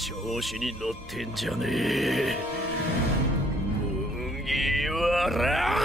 調子に乗ってんじゃねえ。麦わら。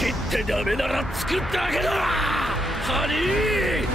切ってダメなら作っただけだハニー。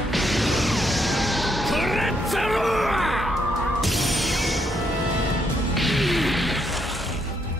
プレッツェ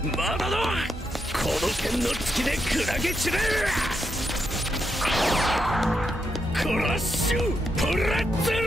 ルまだだ。この剣の突きで砕け散れ。クラッシュプレッツェ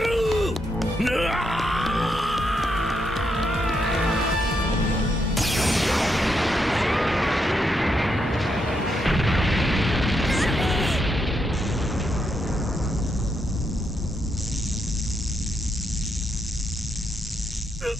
な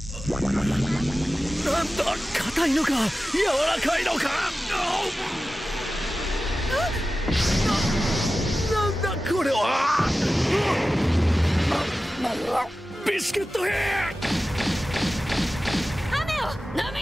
んだ硬いのか柔らかいのか？ななんだこれは？ビスケットヘ雨を飲め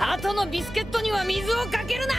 後のビスケットには水をかけるな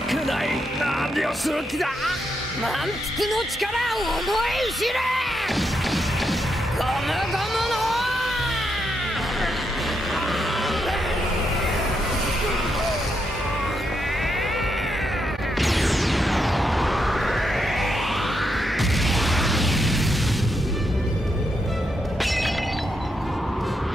抜けない何をする気だ？満腹の力を思い知れ！ゴムゴムの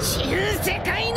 新世界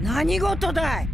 何事だい？